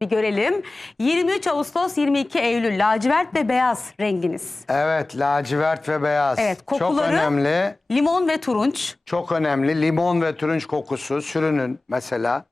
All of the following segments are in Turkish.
Bir görelim. 23 Ağustos 22 Eylül lacivert ve beyaz renginiz. Evet, lacivert ve beyaz. Evet, Çok kokuları- önemli. Limon ve turunç. Çok önemli. Limon ve turunç kokusu sürünün mesela.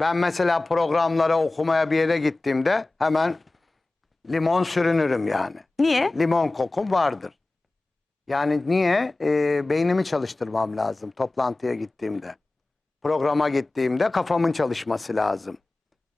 Ben mesela programlara okumaya bir yere gittiğimde hemen limon sürünürüm yani. Niye? Limon kokum vardır. Yani niye? Ee, beynimi çalıştırmam lazım toplantıya gittiğimde. Programa gittiğimde kafamın çalışması lazım.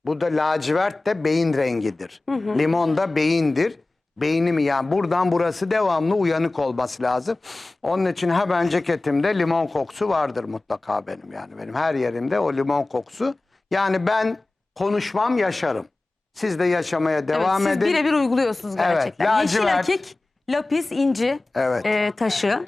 Bu da lacivert de beyin rengidir. Limon da beyindir. Beynimi yani buradan burası devamlı uyanık olması lazım. Onun için hemen ceketimde limon kokusu vardır mutlaka benim yani. Benim her yerimde o limon kokusu. Yani ben konuşmam yaşarım. Siz de yaşamaya devam evet, siz edin. birebir uyguluyorsunuz Evet, gerçekten. Yeşil lacivert. akik, lapis, inci Evet. e, taşı.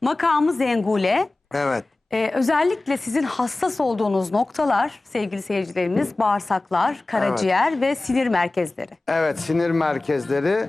Makamı zengule. Evet. Ee, özellikle sizin hassas olduğunuz noktalar sevgili seyircilerimiz bağırsaklar, karaciğer ve sinir merkezleri. Evet sinir merkezleri.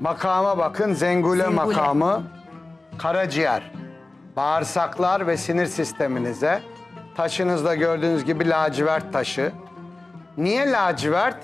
Makama bakın zengule, Zengule. makamı. Karaciğer, bağırsaklar ve sinir sisteminize. Taşınızda gördüğünüz gibi lacivert taşı. Niye lacivert?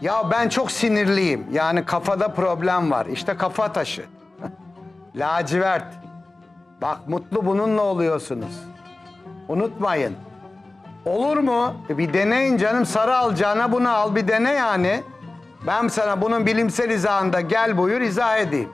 Ya ben çok sinirliyim. Yani kafada problem var. İşte kafa taşı. lacivert. Bak mutlu bununla oluyorsunuz. Unutmayın. Olur mu? E bir deneyin canım sarı alacağına bunu al bir dene yani. Ben sana bunun bilimsel izahında gel buyur izah edeyim.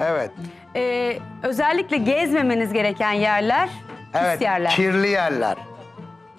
Evet. Ee, özellikle gezmemeniz gereken yerler pis Evet. yerler. Kirli yerler.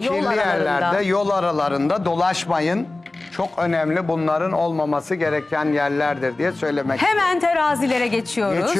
Yol kirli aralarında. yerlerde yol aralarında dolaşmayın. Çok önemli bunların olmaması gereken yerlerdir diye söylemek Hemen terazilere geçiyoruz. Geçiyoruz.